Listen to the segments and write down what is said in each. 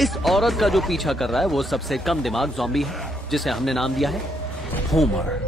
इस औरत का जो पीछा कर रहा है, वो सबसे कम दिमाग जॉम्बी है, जिसे हमने नाम दिया है होमर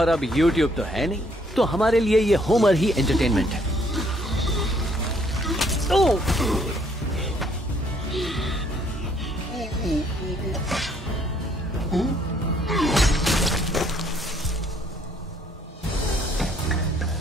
और अब यूट्यूब तो है नहीं तो हमारे लिए ये होमर ही एंटरटेनमेंट है ओह!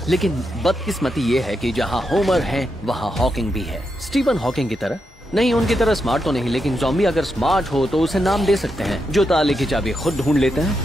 लेकिन बदकिस्मती ये है कि जहाँ होमर है, वहाँ हॉकिंग भी है। स्टीवन हॉकिंग की तरह? नहीं, उनकी तरह स्मार्ट तो नहीं, लेकिन जॉम्बी अगर स्मार्ट हो तो उसे नाम दे सकते हैं। जो ताले की चाबी खुद ढूंढ लेते हैं।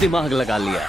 दिमाग लगा लिया।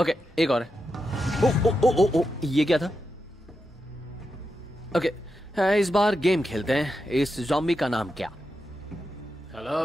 ओके एक और है। ओ ओ ओ ओ ओ ये क्या था? ओके इस बार गेम खेलते हैं। इस जॉम्बी का नाम क्या? हेलो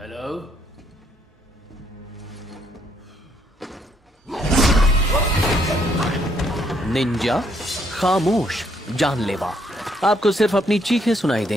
हेलो निंजा खामोश जानलेवा। आपको सिर्फ़ अपनी चीखें सुनाई देंगी